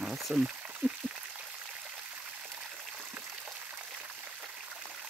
Awesome.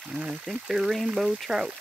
I think they're rainbow trout.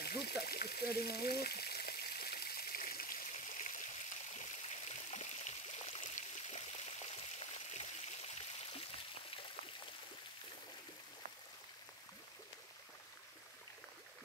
I hope that's setting.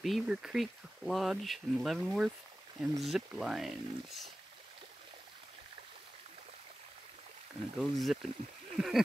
Beaver Creek Lodge in Leavenworth and zip lines. Gonna go zipping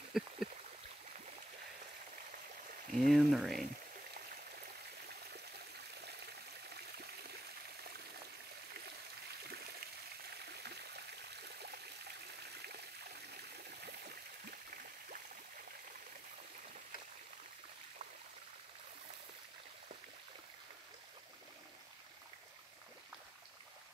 in the rain.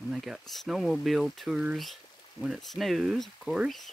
And they got snowmobile tours when it snows, of course.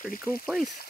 Pretty cool place.